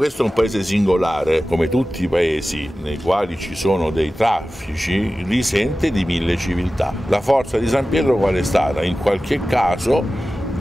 questo è un paese singolare, come tutti i paesi nei quali ci sono dei traffici, risente di mille civiltà. La forza di San Pietro qual è stata? In qualche caso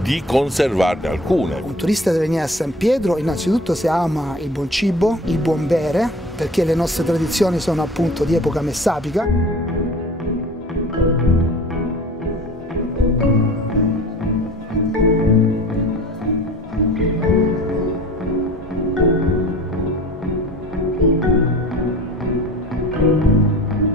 di conservarne alcune. Un turista deve venire a San Pietro innanzitutto se ama il buon cibo, il buon bere, perché le nostre tradizioni sono appunto di epoca messapica.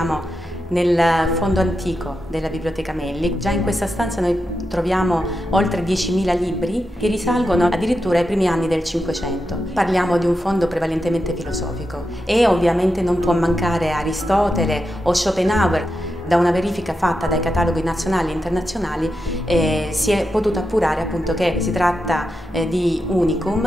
Troviamo nel fondo antico della Biblioteca Melli. Già in questa stanza noi troviamo oltre 10.000 libri che risalgono addirittura ai primi anni del Cinquecento. Parliamo di un fondo prevalentemente filosofico e ovviamente non può mancare Aristotele o Schopenhauer da una verifica fatta dai cataloghi nazionali e internazionali eh, si è potuto appurare appunto che si tratta eh, di unicum,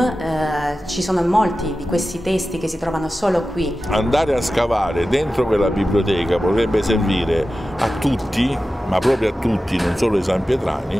eh, ci sono molti di questi testi che si trovano solo qui. Andare a scavare dentro quella biblioteca potrebbe servire a tutti, ma proprio a tutti, non solo ai San Pietrani,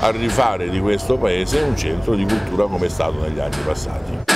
a rifare di questo paese un centro di cultura come è stato negli anni passati.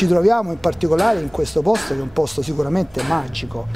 Ci troviamo in particolare in questo posto che è un posto sicuramente magico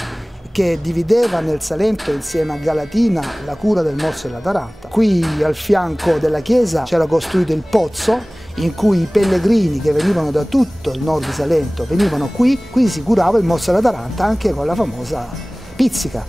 che divideva nel Salento insieme a Galatina la cura del morso e la taranta. Qui al fianco della chiesa c'era costruito il pozzo in cui i pellegrini che venivano da tutto il nord di Salento venivano qui, qui si curava il morso e la taranta anche con la famosa pizzica.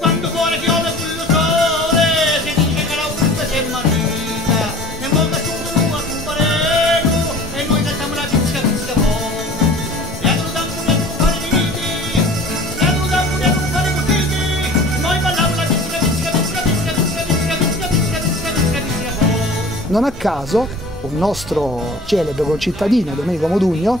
Non a caso un nostro celebre concittadino, Domenico Modugno,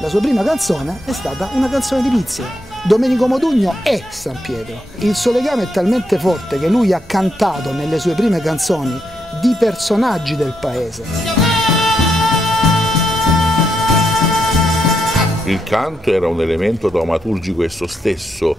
la sua prima canzone è stata una canzone di Pizzi. Domenico Modugno è San Pietro. Il suo legame è talmente forte che lui ha cantato nelle sue prime canzoni di personaggi del paese. Il canto era un elemento drammaturgico esso stesso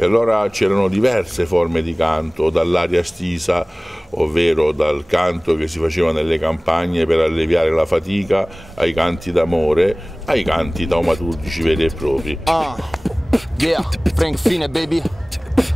e allora c'erano diverse forme di canto, dall'aria stisa, ovvero dal canto che si faceva nelle campagne per alleviare la fatica, ai canti d'amore, ai canti taumaturgici veri e propri. Ah, yeah, Frank Fine baby.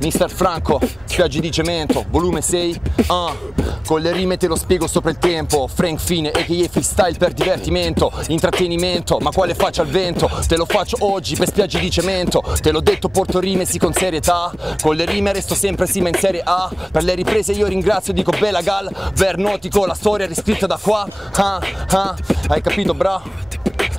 Mister Franco, spiagge di cemento, volume 6, uh, con le rime te lo spiego sopra il tempo, Frank Fine, a.k.a. freestyle per divertimento, intrattenimento, ma quale faccia al vento, te lo faccio oggi per spiagge di cemento, te l'ho detto porto rime sì con serietà, con le rime resto sempre sì ma in serie A, per le riprese io ringrazio dico bella gal, vernotico la storia riscritta da qua, ah, ah, hai capito bra?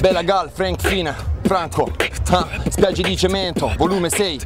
Bella gal, Frank Fine, Franco, ah, spiagge di cemento, volume 6,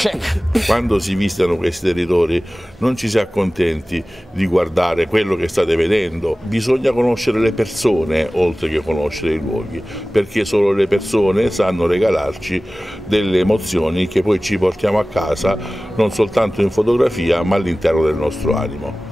check. Quando si visitano questi territori non ci si accontenti di guardare quello che state vedendo, bisogna conoscere le persone oltre che conoscere i luoghi, perché solo le persone sanno regalarci delle emozioni che poi ci portiamo a casa non soltanto in fotografia ma all'interno del nostro animo.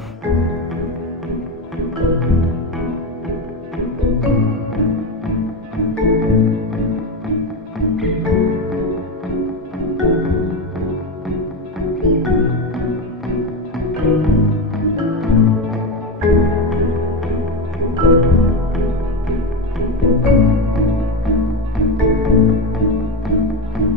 Música